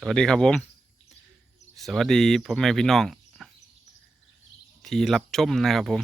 สวัสดีครับผม สวัสดีพ่อแม่พี่น้อง ที่รับชมนะครับผม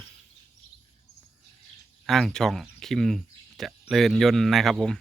อ้างช่องคิมจะเลินยนต์นะครับผม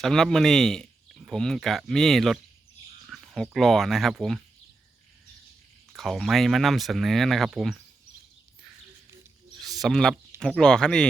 สำหรับมื้อนี้ผมกะมีรถหกล้อนะครับผม เขาไม่มานำเสนอนะครับผมสำหรับหกล้อคันนี้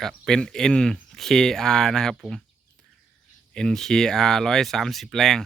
ก็เป็น NKR นะครับผม NKR ร้อยสามสิบแรง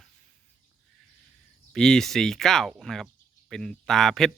ปีสี่เก้านะครับ เป็นตาเพชร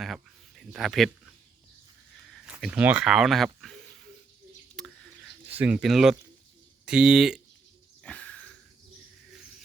นะครับ เป็นตาเพชร เป็นหัวขาวนะครับ ซึ่งเป็นรถที่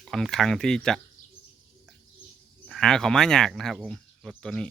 ค่อนข้างที่จะหาเขามายากนะครับผม รถตัวนี้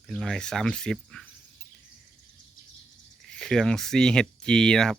เป็นร้อยสามสิบ เครื่อง CHG นะครับ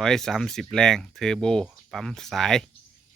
ร้อยสามสิบแรงเทอร์โบปั๊มสาย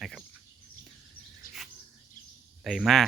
นะครับได้มา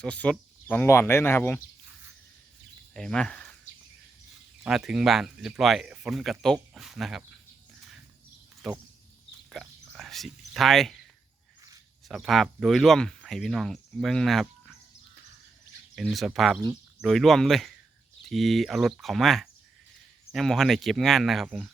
สดสดร้อนร้อนเลยนะครับผมได้มา มาถึงบ้านเรียบร้อยฝนกระตกนะครับ ตกกะสิไทยสภาพโดยรวมให้พี่น้องเบิ่งนะครับ เป็นสภาพโดยรวมเลย ที่เอารถเขามายังมองในได้เก็บงานนะครับผม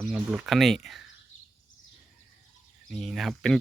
สำหรับรถคันนี้นี่นะครับเป็น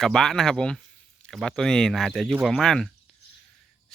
กระบะนะครับ ผมกระบะตัวนี้น่าจะอยู่ประมาณ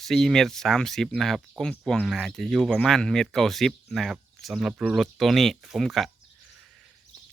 สี่เมตรสามสิบนะครับก้มกวางน่าจะอยู่ประมาณเมตรเก้าสิบนะครับสำหรับรถตัวนี้ ผมกะ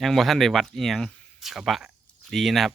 ยังบ่ท่านได้วัดยังกระบะดีนะครับ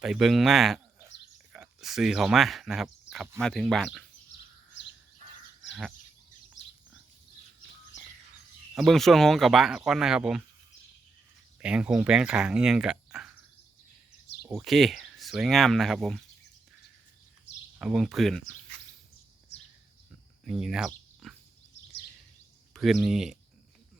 ไปเบิ้งมากซื้อเขามานะครับขับมาถึงบ้าน มาเบิ่งส่วนของกระบะก่อนนะครับผม แผงคงแผงขางยังกะโอเค สวยงามนะครับผมมาเบิ่งพื้นนี่นะครับ พื้นนี้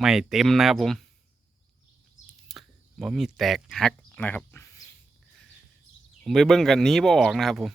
ไม่เต็มนะครับผมบ่มีแตกหักนะครับ ผมไปเบิ่งกันนี้บ่ออกนะครับผม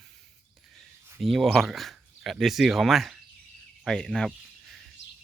นี้บ่ออกก็ได้ซื้อเขามาไปนะครับ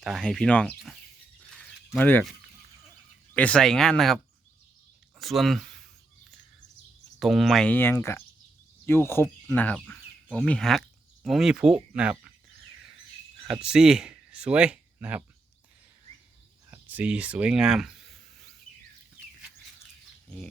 ถ้าให้พี่น้อง มาเลือกไปใส่งานนะครับ ส่วนตรงไหมยังกะยู่ครบนะครับผมมีหักผมมีผุนะครับขัดซีสวยนะครับขัดซีสวยงามนี่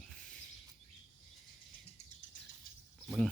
บึง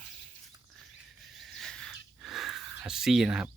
ขัดซีนะครับ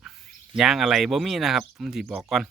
ยางอะไรบ่มีนะครับผมที่บอกก่อน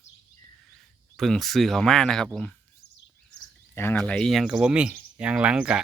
พึ่งซื้อเขามานะครับ ผมยางอะไรยังกับผมมียางหลังกะ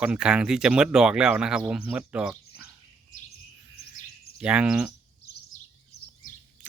ค่อนข้างที่จะมดดอกแล้วนะครับ ผมมดดอกยาง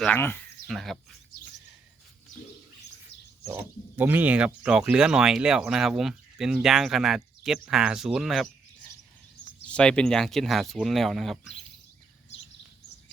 หลังนะครับ ดอกบ่มีครับดอกเหลือหน่อยแล้วนะครับ ผมเป็นยางขนาดเจ็ดหาศูนย์นะครับ ใส่เป็นยางเจ็ดหาศูนย์แล้วนะครับ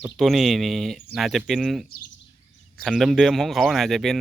รถตัวนี้นี่น่าจะเป็น ขันเดิมๆของเขาน่าจะเป็น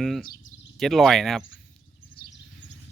เจ็ดลอยนะครับ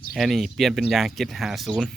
แค่นี้เปลี่ยนเป็นยางเจ็ดหาศูนย์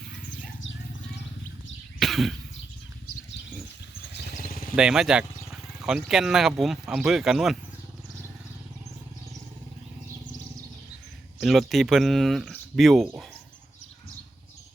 ได้มาจากขอนแก่นนะครับผมอำเภอกระนวน เป็นรถที่เพิ่นบิว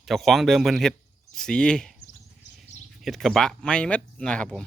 เจ้าของเดิมเพิ่นเฮ็ดสีเฮ็ดกระบะไม่มัดนะครับผม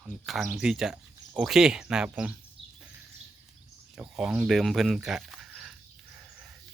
ค่อนข้างที่จะ โอเคนะครับผม เจ้าของเดิมเพิ่นกะ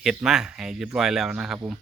เห็ดมาให้เรียบร้อยแล้วนะครับผม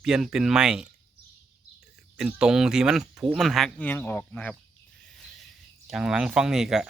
เปลี่ยนเป็นไม้เป็นตรงที่มันผุมันหักยังออกนะครับจังหลังฟังนี่กะ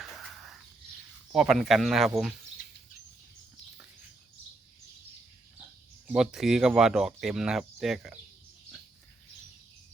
พ่อปันกันนะครับผมบดถือกับว่าดอกเต็มนะครับแต่กะ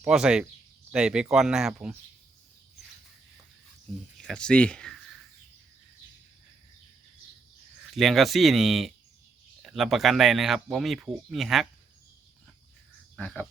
พ่อใส่ได้ไปก่อนนะครับผม นี่คัสซี่เลี้ยงคัสซี่นี่รับประกันได้นะครับว่ามีผุมีฮักนะครับ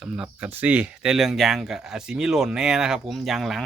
สำหรับคัสซี่แต่เรื่องยางกับอาจสิมีหล่นแน่นะครับ ผมยางหลัง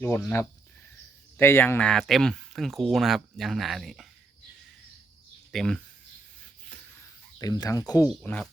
หล่นนะครับ แต่ยางหนาเต็มทั้งคู่นะครับยางหนานี่เต็ม เต็มทั้งคู่นะครับ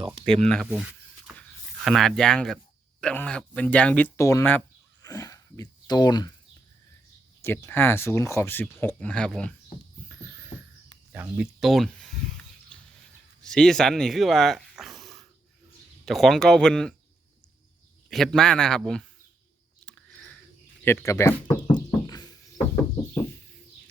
ดอกเต็มนะครับผมขนาดยางกับแล้วนะครับ เป็นยางบิดโตนนะครับ บิดโตนเจ็ดห้าศูนย์ขอบสิบหกนะครับผมยางบิดโตนสีสันนี่คือว่าเจ้าของเก่าเพิ่นเฮ็ดมานะครับผมเฮ็ดกับแบบ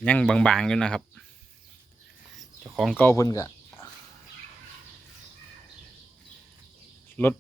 ยังบางๆอยู่นะครับเจ้าของเก่าเพิ่นกะ รถ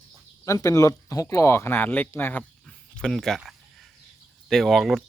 นั่นเป็นรถหกล้อขนาดเล็กนะครับ เพิ่นกะได้ออกรถ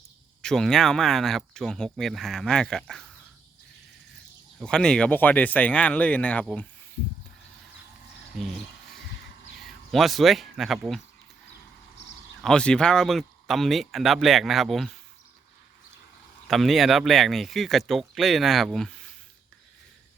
ช่วงยามากนะครับ ช่วงหกเมตรหามากอะคันนี้ก็บ่ค่อยได้ใส่งานเลยนะครับผมนี่หัวสวยนะครับผม เอาสีผ้ามาเบิ่งตำนี้อันดับแรกนะครับผมตำนี้อันดับแรกนี่คือกระจกเลยนะครับผม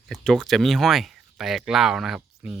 กระจกจะมีห้อยแตกเล่านะครับ นี่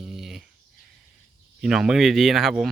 พี่น้องเบิ่งดีๆนะครับ ผม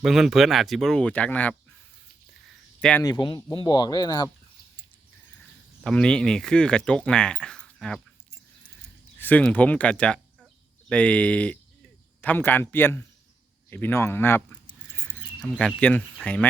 เบิ่งเพื่อนๆอาจสิบรู้จักนะครับ แต่อันนี้ผมผมบอกเลยนะครับตำนี้นี่คือกระจกหน้านะครับ ซึ่งผมก็จะได้ทำการเปลี่ยนให้พี่น้องนะครับทำการเปลี่ยนให้ไหม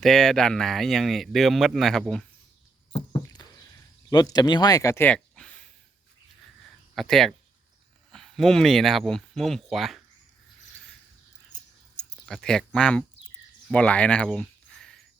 แต่ด้านหนาอหยังนี่เดิมมดนะครับผมรถจะมีห้อยกระแทกกระแทก มุมนี้นะครับ ผม มุมขวากระแทกมาบ่หลายนะครับผม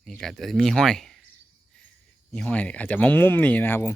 นี่ก็จะมีห้อย มีห้อยอาจจะมุมมุมนี้นะครับ ผม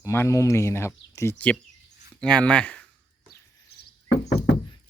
ประมาณมุมนี้นะครับ ที่เก็บงานมา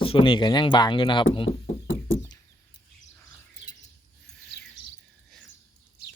ส่วนนี้ก็ยังบางอยู่นะครับ ผม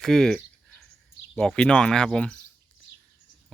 คือบอกพี่น้องนะครับ ผม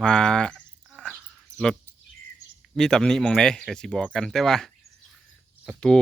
ว่า มีตำหนิมองไหนก็สิบอกกันแต่ว่า ประตู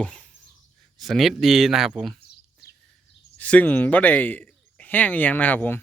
สนิทดีนะครับผม ซึ่งบ่ได้แห้งเอียงนะครับผม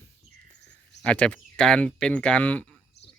อาจจะการเป็นการ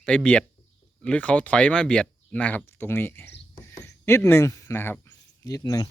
ไปเบียด หรือเขาถอยมาเบียดนะครับ ตรงนี้ นิดหนึ่งนะครับ นิดหนึ่ง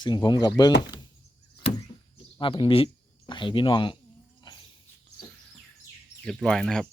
ซึ่งผมกับเบิ้งมาเป็นบีให้พี่น้องเรียบร้อยนะครับ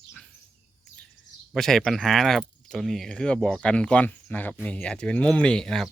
ว่ใช่ปัญหานะครับ ตัวนี้ก็คือว่าบอกกันก่อนนะครับ นี่อาจจะเป็นมุมนี้นะครับ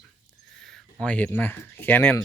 ห้อยเห็ดมาแค่นั้น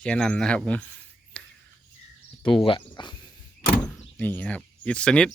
แค่นั้นนะครับผมตูกะนี่นะครับอิสนิท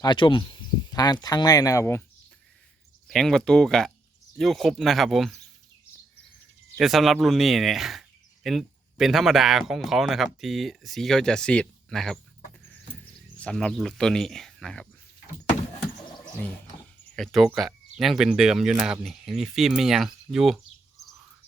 พาชมทางทางในนะครับผมแผงประตูกะยู่ครบนะครับผมแต่สำหรับรุ่นนี้เนี่ยเป็นเป็นธรรมดาของเขานะครับ ที่สีเขาจะสีดนะครับ สำหรับรถตัวนี้นะครับนี่กระจกอะยังเป็นเดิมอยู่นะครับนี่มีฟิล์มไม่ยังอยู่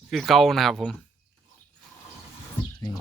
คือเก่านะครับผมนี่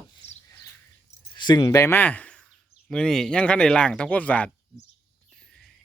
ซึ่งได้มามือนี้ยังคันได้ล่างทำความสะอาด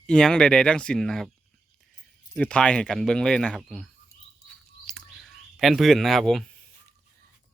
อีหยังใดๆทั้งสิ้นนะครับคือทายให้กันเบิ้งเลยนะครับแผ่นพื้นนะครับผม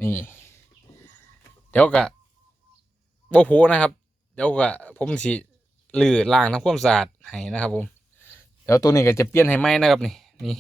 นี่ เดี๋ยวกะโบโพนะครับ เดี๋ยวกะผมสิ ลือล่างทำความสะอาดให้นะครับ ผมเดี๋ยวตัวนี้ก็จะเปลี่ยนให้ไหมนะครับนี่นี่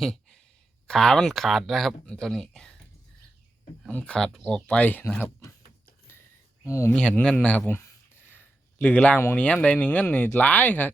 ขามันขาดนะครับ ตัวนี้มันขาดออกไปนะครับโอ้มีเห็นเงินนะครับ ผมลือล่างมองนี้อันใดนี่เงินนี่หลายครับ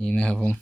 นี่นะครับผม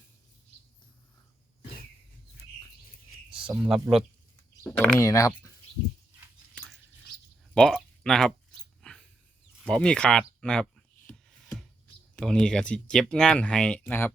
สำหรับรถตัวนี้นะครับเบาะนะครับเบาะมีขาดนะครับ ตัวนี้ก็ที่เก็บงานให้นะครับ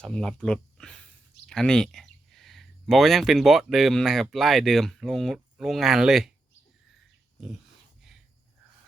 สำหรับรถอันนี้บอกว่ายังเป็นเบาะเดิมนะครับไล่เดิมลงโรงงานเลย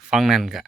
ฟังนั่นก็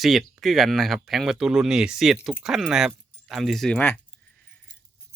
สีดคือกันนะครับแผงประตูรุ่นนี้สีดทุกขั้นนะครับ ตามที่ซื้อมา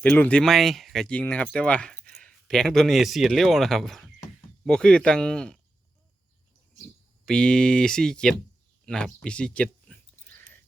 เป็นรุ่นที่ไม่ก็จริงนะครับ แต่ว่าแผงตัวนี้สีดเร็วนะครับโบคือตั้งปีสี่เจ็ดนะครับปีสี่เจ็ด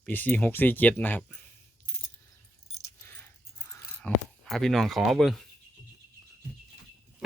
ปีสี่หกสี่เจ็ดนะครับ เอาพาพี่น้องขอเบิ้ง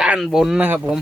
ด้านบนนะครับผม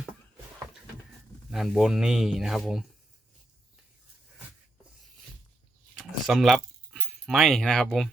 ด้านบนนี่นะครับผมสำหรับไม้นะครับผม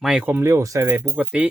ไม้คมเร็วใส่ได้ปกติ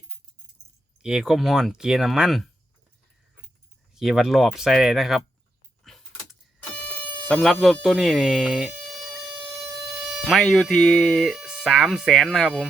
เอคมร้อน เกียร์น้ำมัน เกียร์วัดรอบใส่ได้นะครับ สำหรับรถตัวนี้นี่ ไม่อยู่ที่สามแสนนะครับผม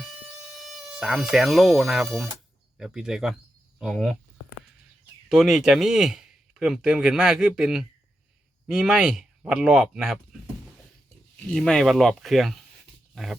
สามแสนโลนะครับผม เดี๋ยวปิดเลยก่อนโอ้โหตัวนี้จะมีเพิ่มเติมขึ้นมาคือเป็นมีไม้วัดรอบนะครับมีไม้วัดรอบเครื่องนะครับ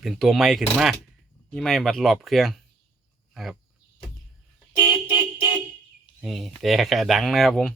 เป็นตัวไม้ขึ้นมามีไม้วัดรอบเครื่องนะครับนี่แต่กระดังนะครับผม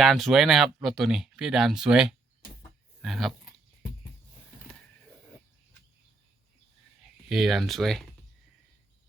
ดานสวยนะครับรถตัวนี้เพดานสวยนะครับเพดานสวย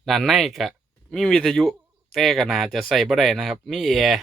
ด้านในก็มีวิทยุแต่ก็น่าจะใส่บ่ได้นะครับ มีแอร์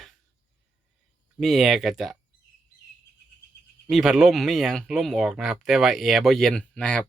มีแอร์ก็จะ มีพัดลมไมีหยังลมออกนะครับ แต่ว่าแอร์บ่เย็นนะครับ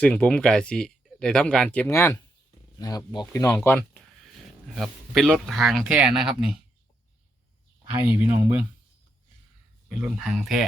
ซึ่งผมก็สิได้ทำการเก็บงานนะครับ บอกพี่น้องก่อนนะครับ เป็นรถหางแท้นะครับนี่ ให้พี่น้องเบิ้องเป็นรถทางแท้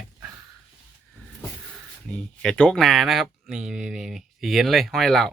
นี่กระจกนานะครับ นี่นี่นี่นี่ที่เห็นเลยห้อยเหล่า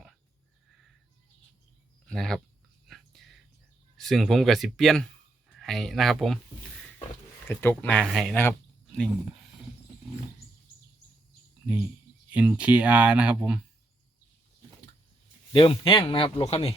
นะครับ ซึ่งผมกับสิเปียนให้นะครับ ผมกระจกหนาให้นะครับนี่นี่ NKR นะครับผม เดิมแห้งนะครับรถคันนี้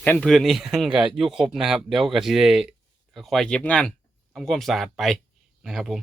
แผ่นพื้นนี้ยังกับยู่ครบนะครับ เดี๋ยวกับทีเด ก็คอยเก็บงานทำความสะอาดไปนะครับผม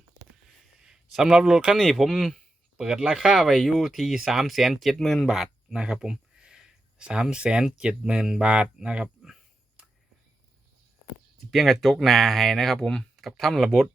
สำหรับรถคันนี้ผมเปิดราคาไว้อยู่ที่สามแสนเจ็ดหมื่นบาทนะครับผมสามแสนเจ็ดหมื่นบาทนะครับเปลี่ยนกระจกหน้าให้นะครับผมกับทำระบบ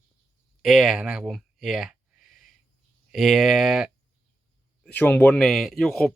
แอร์นะครับผมแอร์แอร์ช่วงบนเนี่ยอยู่ครบ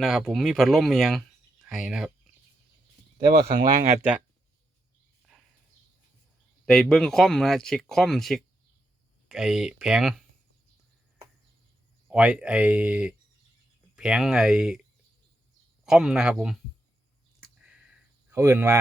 นะครับผมมีพัดลมมียังให้นะครับ แต่ว่าข้างล่างอาจจะ ได้เบิ้งคอมนะเช็คคอมเช็คไอแผงออยไอแผงไอคอมนะครับ ผม เขาเอื่นว่า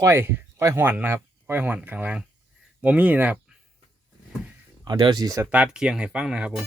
ค่อยค่อยห่อนนะครับ ค่อยห่อนข้างล่างโมมี่นะครับ เอาเดี๋ยวสีสตาร์ทเคียงให้ฟังนะครับ ผม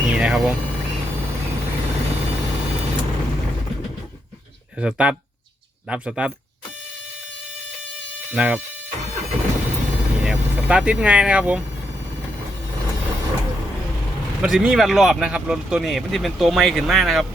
นี่นะครับผม สตาร์ทดับสตาร์ทนะครับนี่นะครับสตาร์ทติดง่ายนะครับผมมันจะมีวันรอบนะครับรถตัวนี้มันจะเป็นตัวใหม่ขึ้นมานะครับ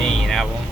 นี่นะครับผม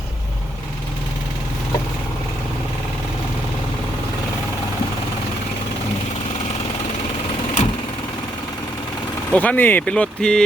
รถคันนี้เป็นรถที่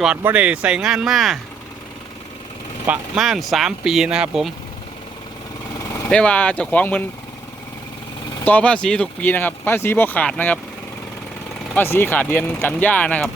จอดบ่ได้ใส่งานมา ประมาณสามปีนะครับผม แต่ว่าเจ้าของเพิ่นต่อภาษีทุกปีนะครับ ภาษีบ่ขาดนะครับ ภาษีขาดเดือนกันยานะครับ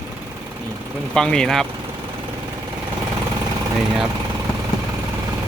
นี่เพิ่งฟังนี่นะครับนี่ครับ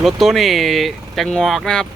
รถตัวนี้จะงอกนะครับ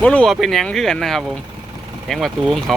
ก็รู้ว่าเป็นยังคือกันนะครับผมแผงประตูของเขา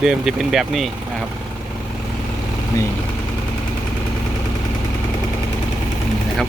เดิมจะเป็นแบบนี้นะครับ นี่ นี่นะครับ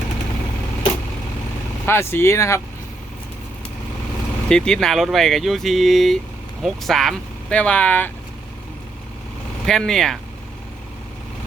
ภาษีนะครับ ที่ติดหน้ารถไว้กับอยู่ที่หกสามแต่ว่าแผ่นเนี่ย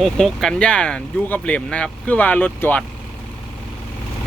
หกหกกันยาน่ะอยู่กับเหลี่ยมนะครับ คือว่ารถจอด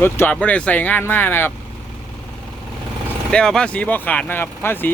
รถจอดไม่ได้ใส่งานมากนะครับ แต่ว่าภาษีบ่ขาดนะครับ ภาษี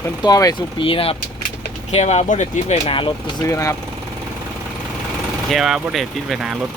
เป็นตัวไว้สุปีนะครับ แค่ว่าบ่ได้ติดไว้หนารถซื้อนะครับ แค่ว่าบ่ได้ติดไว้หนารถ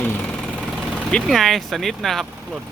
นี่ ปิดไงสนิทนะครับรถ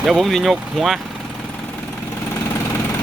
เดี๋ยวผมจะยกหัว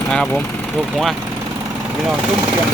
นะครับผมยกหัวพี่น้องตุ้มเครื่อง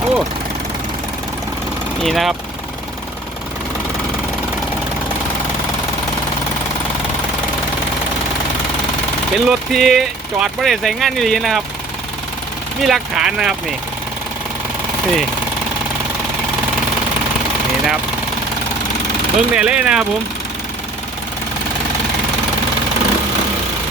โอ้นี่นะครับ เป็นรถที่จอดไม่ได้ใส่งานดีนะครับ มีหลักฐานนะครับนี่นี่นี่นะครับเบิ่งเนี่ยเลยนะครับผม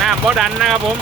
น้ำบ่ดันนะครับผม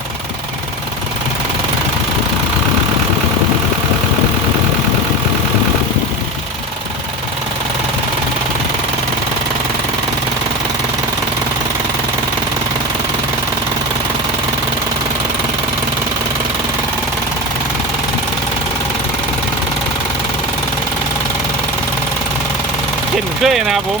น ช่ นเคยนะครับผม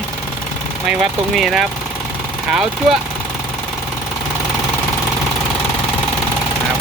ไม่วัดตรงนี้นะครับ ขาวจั่วนะครับ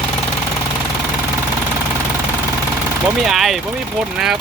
ผมมีไอผมมีพ่นนะครับ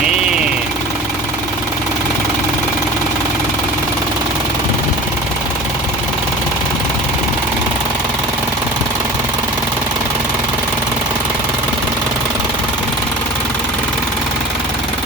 นี่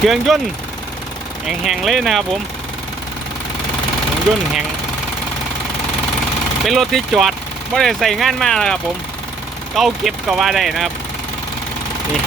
เครื่องยนต์แห้งๆเลยนะครับผมเครื่องยนต์แห้งเป็นรถที่จอดไม่ได้ใส่งานมากนะครับผมเก้าเก็บก็ว่าได้นะครับนี่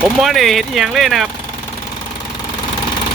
ผมบ่ได้เห็นอหย่างเลยนะครับ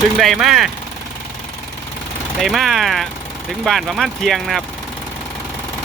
ซึ่งได้มาได้มาถึงบ้านประมาณเที่ยงนะครับ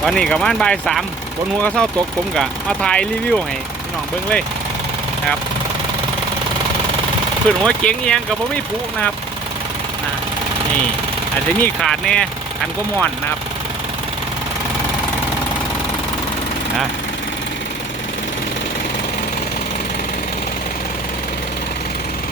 ตอนนี้กับประมาณบ่ายสามบนหัวก็เศร้าตกผมกะมาถ่ายรีวิวให้พี่น้องเบิ่งเลยนะครับ ขึ้นหัวเจ๋งเอียงกับผมมีผูนะครับนี่อาจจะมีขาดแน่คันก็มอนนะครับนะ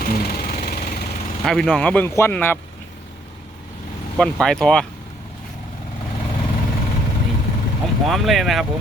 อืมให้พี่น้องมาเบิ่งควันนะครับควันปลายทอนี่หอมๆเลยนะครับผม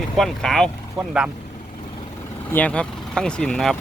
มีควันขาวควันดำเอียงครับ ทั้งสิ้นนะครับ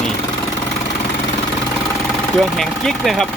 นี่ เครื่องแห่งกิ๊กนะครับ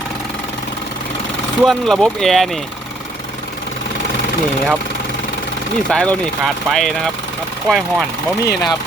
ส่วนระบบแอร์นี่ นี่ครับนี่สายตัวนี้ขาดไปนะครับครับค่อยห่อนบ่มีนะครับ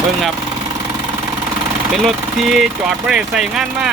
เบิ่งครับ เป็นรถที่จอดไม่ได้ใส่งานมา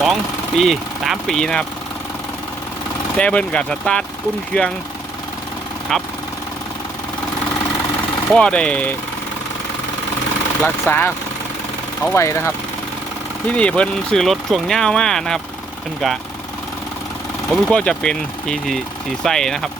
สองปีสามปีนะครับ แต่เบิ่นกับสตาร์ทอุ่นเครื่องครับพ่อได้รักษาเอาไว้นะครับ ที่นี่เพิ่นซื้อรถช่วงย่าวมานะครับเพิ่นกะผมก็จะเป็นทีสีสีไส้นะครับ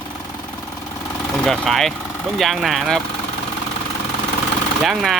มันก็ขายเบื้องยางหนานะครับยางหนา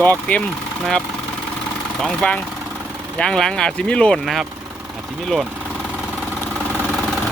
ดอกเต็มนะครับสองฟังยางหลังอาจจะมีโลนนะครับอาจจะมีโลน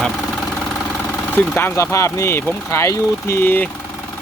นะครับ ซึ่งตามสภาพนี่ผมขายอยู่ที่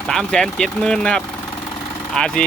สามแสนเจ็ดหมื่นนะครับ อาจจะ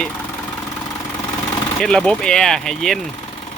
เฮ็ดระบบแอร์ให้เย็น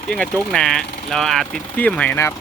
เพียงกระจกหนาเราอาจติดฟิล์มให้นะครับ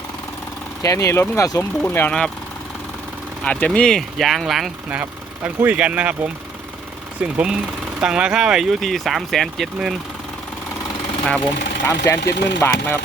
แค่นี้รถมันก็สมบูรณ์แล้วนะครับ อาจจะมียางหลังนะครับต้งคุยกันนะครับผม ซึ่งผมตั้งราคาไว้อยู่ที่สามแสนเจ็ดหมื่นนะครับผมสามแสนเจ็ดหมื่นบาทนะครับ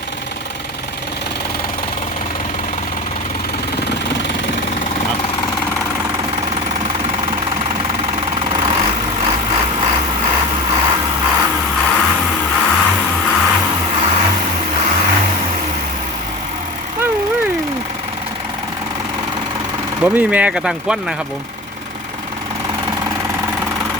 บ่มีแม่กระทั่งควันนะครับผม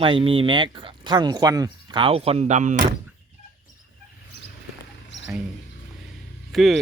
ไม่มีแม้กทั้งควันขาวควันดำนะคือ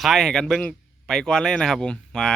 ทายให้กันเบิ้งไปก่อนเลยนะครับ ผมว่า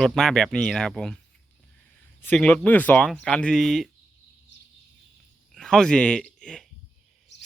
รถมาแบบนี้นะครับผมสิ่งรถมือสองการที่เฮาสิ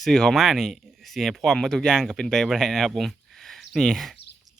ซื้อเขามานี่ สียพร้อมมาทุกอย่างก็เป็นไปไม่ได้นะครับ ผม นี่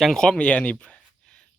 จังคอมเอียนี่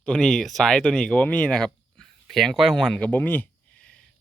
ตัวนี้สายตัวนี้ก็บ่มีนะครับ แผงค่อยห่อนก็บ่มี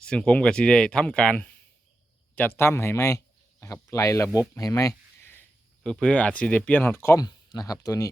ซึ่งผมก็สิได้ทำการจัดทำให้ไหมนะครับไล่ระบบให้ไหมเพื่อเพื่ออาจสิได้เปลี่ยนฮอตคอมนะครับตัวนี้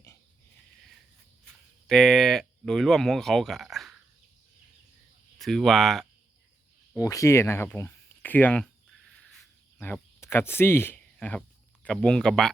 แต่โดยรวมของเขาก็ถือว่าโอเคนะครับผม เครื่องนะครับกัดซี่นะครับ กับบงกับบะ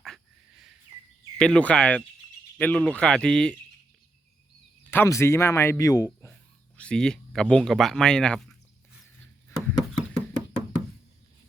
เป็นลูกค้าเป็นรุ่นลูกค้าที่ทำสีมาใหม่บิวสีกับบงกับบะใหม่นะครับ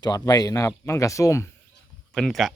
จอดไว้นะครับ มันกะส้มเพิ่นกะ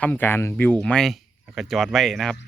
ทำการบิวใหม่แล้วก็จอดไว้นะครับ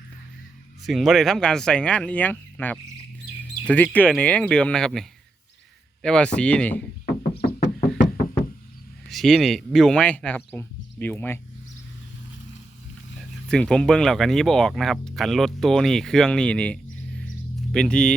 ซึ่งบ่ได้ทำการใส่งานอียงนะครับสติกเกอร์นี่ยังเดิมนะครับนี่แต่ว่าสีนี่สีนี่บิวไหมนะครับผม บิวไหมซึ่งผมเบิ้งแล้วกันนี้บ่ออกนะครับขันรถตัวนี้เครื่องนี่นี่เป็นที่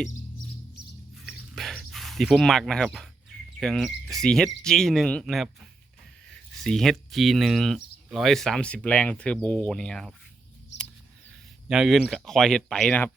ที่ผมมักนะครับเครื่อง 4HG หนึ่งนะครับ 4HG หนึ่งร้อยสามสิบแรงเทอร์โบเนี่ยครับอย่างอื่นก็คอยเฮ็ดไปนะครับ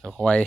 ก็คอย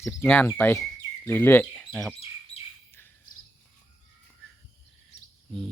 เก็บงานไปเรื่อยๆนะครับ นี่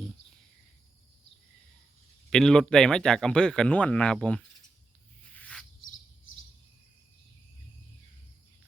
เป็นรถได้มาจากอำเภอกระนวนนะครับผม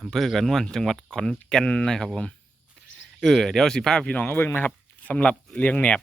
อำเภอกระนวนจังหวัดขอนแก่นนะครับผม เออเดี๋ยวสิพาพพี่น้องเอาเบิ่งนะครับสำหรับเลี้ยงแหนบ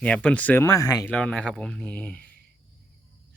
แหนบเพิ่นเสริมมาให้แล้วนะครับ ผมนี่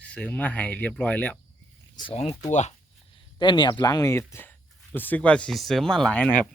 เสริมมาให้เรียบร้อยแล้วสองตัวแต่แหนบหลังนี่รู้สึกว่าสิเสริมมาหลายนะครับ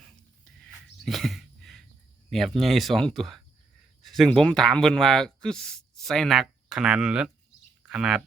แหนบใหญ่สองตัว ซึ่งผมถามเพิ่นว่าคือใส่หนักขนาดแล้วขนาด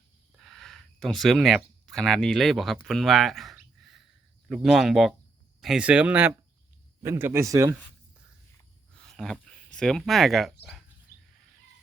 ต้องเสริมแหนบขนาดนี้เลยบอกครับเพิ่นว่า ลูกน้องบอกให้เสริมนะครับเป็นก็ไปเสริมนะครับ เสริมมากอะ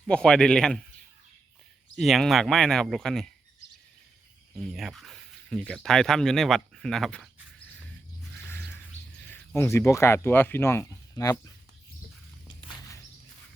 บ่ค่อยได้เรียนอีหยังมากไม่นะครับรถคันนี้นี่ครับ นี่ก็ทายถ้ำอยู่ในวัดนะครับองค์สีบกล้าตัวพี่น้องนะครับ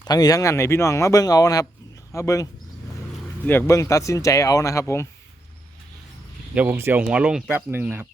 ทั้งนี้ทั้งนั้นให้พี่น้องมาเบิ้งเอานะครับมาเบิ้งเลือกเบิ้งตัดสินใจเอานะครับ ผม เดี๋ยวผมเสียวหัวลงแป๊บหนึ่งนะครับ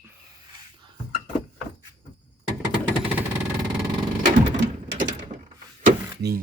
นี่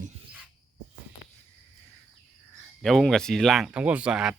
เดี๋ยวผมกับสีล่างทำความสะอาด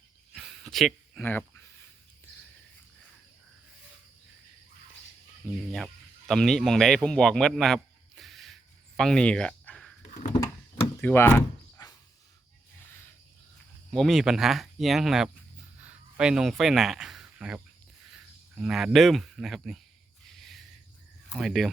เช็คนะครับนี่ครับตำนี้มองได้ผมบอกเมดนะครับ ฟังนี่ก็ ถือว่าโมมีปัญหาอิหยังนะครับ ไฟนงไฟหนานะครับหนาเดิมนะครับนี่ห้อยเดิม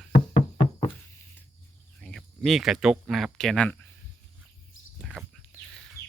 นี่ครับมีกระจกนะครับแค่นั้นนะครับ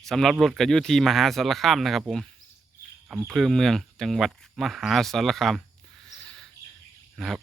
สำหรับรถกับยุทีมหาสารคามนะครับผมอำเภอเมืองจังหวัดมหาสารคามนะครับ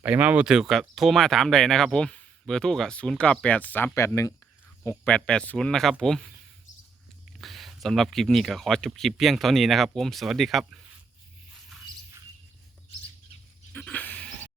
ไปมาบ่ถือกับโทรมาถามได้นะครับผม บอร์โทรกับศูนย์เก้าแปดสามแปดหนึ่งหกแปดแปดศูนย์นะครับผมสำหรับคลิปนี้ก็ขอจบคลิปเพียงเท่านี้นะครับผมสวัสดีครับ